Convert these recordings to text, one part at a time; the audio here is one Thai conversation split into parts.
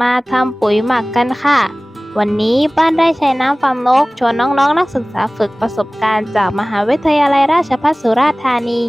มาทำปุ๋ยหมักกันค่ะ วันนี้บ้านได้ใช้น้ำฟาร์มนกชวนน้องๆนักศึกษาฝึกประสบการณ์จากมหาวิทยาลัยราชภัฏสุราษฎร์ธานี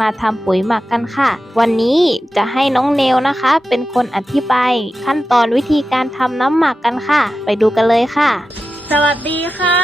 มาทำปุ๋ยหมักกันค่ะ วันนี้จะให้น้องเนวนะคะ เป็นคนอธิบายขั้นตอนวิธีการทำน้ำหมักกันค่ะ ไปดูกันเลยค่ะ สวัสดีค่ะ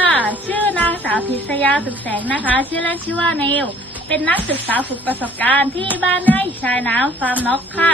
ชื่อนางสาวพิษยาสุขแสงนะคะ ชื่อเล่นชื่อว่าเนวเป็นนักศึกษาฝึกประสบการณ์ที่บ้านไร่ชายน้ำฟาร์มนกค่ะ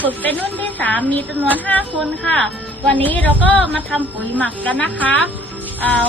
ฝึกเป็นรุ่นที่ 3 มีจำนวน 5 คนค่ะ วันนี้เราก็มาทำปุ๋ยหมักกันนะคะ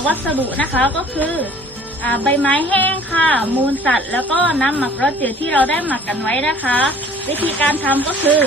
วัสดุนะคะก็คืออใบไม้แห้งค่ะ มูลสัตว์ แล้วก็น้ำหมักรสจืดที่เราได้หมักกันไว้นะคะ วิธีการทำก็คือ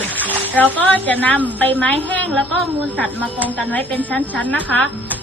เราก็จะนำใบไม้แห้ง แล้วก็มูลสัตว์มากองกันไว้เป็นชั้นๆนะคะ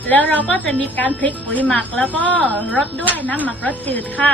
แล้วเราก็จะมีการพลิกปุ๋ยหมัก แล้วก็รดด้วยน้ำหมักรสจืดค่ะ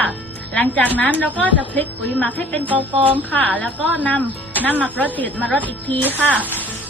หลังจากนั้นเราก็จะพลิกปุ๋ยหมักให้เป็นกองๆค่ะ แล้วก็นำ น้ำหมักรสจืดมารดอีกทีค่ะ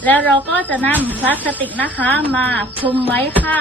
แล้วเราก็จะนำพลาสติกนะคะมาคลุมไว้ค่ะ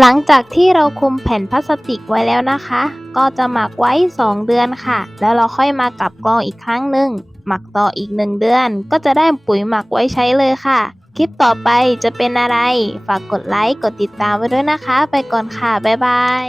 หลังจากที่เราคลุมแผ่นพลาสติกไว้แล้วนะคะ ก็จะหมักไว้ 2 เดือนค่ะ แล้วเราค่อยมากลับกรองอีกครั้งหนึ่งหมักต่ออีก 1 เดือน ก็จะได้ปุ๋ยหมักไว้ใช้เลยค่ะ คลิปต่อไปจะเป็นอะไร ฝากกดไลค์ กดติดตามไว้ด้วยนะคะ ไปก่อนค่ะ บ๊ายบาย